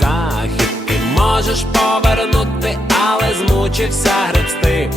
захід. Ти можеш повернути, але змучився гребсти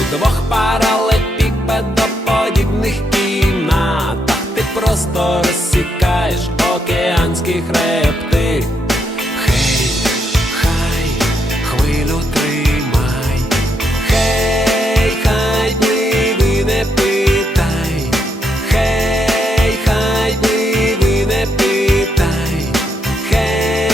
удвох паралепіпедоподібних кімнатах. Ти просто розсікаєш океанські хребти.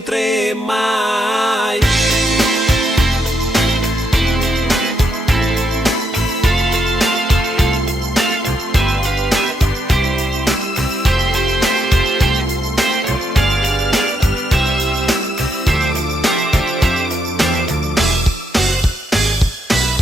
Тримай.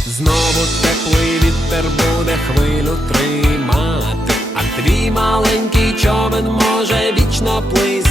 Знову теплий вітер буде хвилю тримати, а твій маленький човен може вічно плисти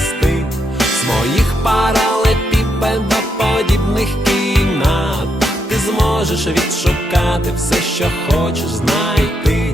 Ти зможеш відшукати все, що хочеш знайти.